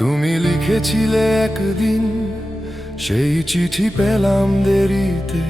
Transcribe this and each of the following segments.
তুমি লিখেছিলে একদিন, সেই চিঠি পেলাম দেরিতে।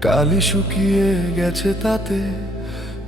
কালি শুকিয়ে গেছে তাতে,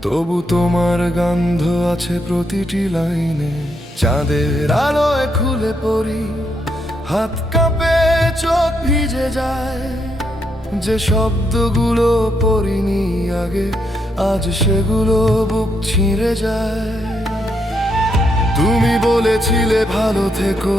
তবু তোমার গন্ধ আছে প্রতিটি লাইনে। চাঁদের আলোয় খুলে পড়ি, হাত কাঁপে, চোখ ভিজে যায়। যে শব্দগুলো পড়িনি আগে, আজ সেগুলো বুক ছিঁড়ে যায়। তুমি বলেছিলে ভালো থেকো,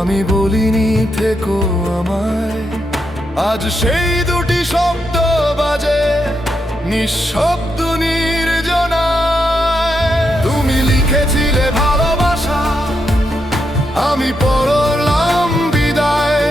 আমি বলিনি থেকো আমায়। আজ সেই দুটি শব্দ বাজে, নিঃশব্দ নির্জনায়। তুমি লিখেছিলে ভালোবাসা, আমি পড়লাম বিদায়।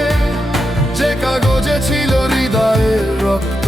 যে কাগজে ছিল হৃদয়ের রক্ত,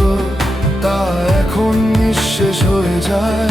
তা এখন নিঃশেষ হয়ে যায়।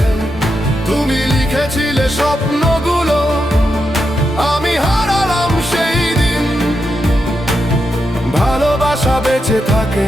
বেঁচে থাকে।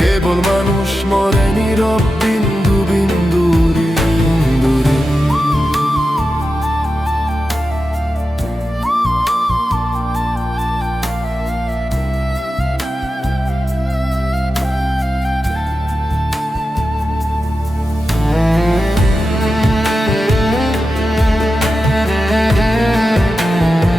কেবল মানুষ মরে নীরব বিন্দু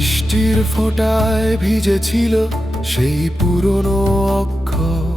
বৃষ্টির ফোঁটায় ভিজেছিল সেই পুরনো অক্ষর।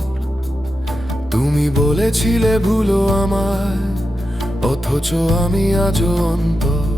তুমি বলেছিলে ভুলো আমায়, অথচ আমি অন্তর।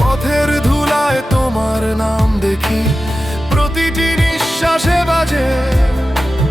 পথের ধুলায় তোমার নাম দেখি, প্রতিটি নিঃশ্বাসে বাজে।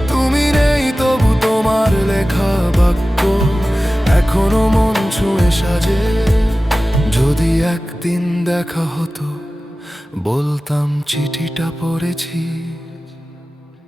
তুমি নেই তবু তোমার লেখা বাক্য, এখনও মন ছুঁয়ে সাজে। যদি একদিন দেখা হতো, বলতাম চিঠিটা পড়েছি।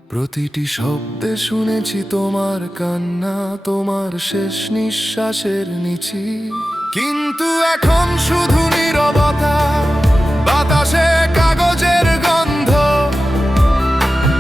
প্রতিটি শব্দে শুনেছি তোমার কান্না, তোমার শেষ নিঃশ্বাসের নিচি। কিন্তু এখন শুধু নীরবতা, বাতাসে কাগজের গন্ধ।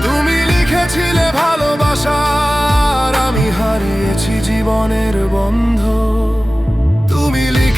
তুমি লিখেছিলে ভালোবাসার, আমি হারিয়েছি জীবনের বন্ধ।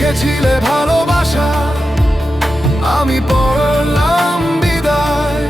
তুমি লিখেছিলে ভালোবাসা, আমি পড়লাম বিদায়।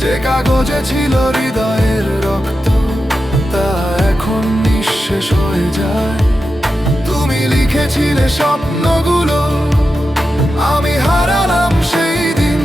যে কাগজে ছিল হৃদয়ের রক্ত, তা এখন নিঃশেষ হয়ে যায়। তুমি লিখেছিলে স্বপ্নগুলো, আমি হারালাম সেই দিন।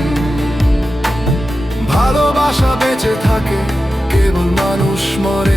ভালোবাসা বেঁচে থাকে, কেবল মানুষ মরে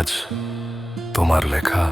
আজ তোমার লেখা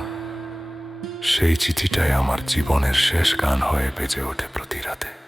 সেই চিঠিটাই আমার জীবনের শেষ গান হয়ে বেজে ওঠে প্রতি রাতে।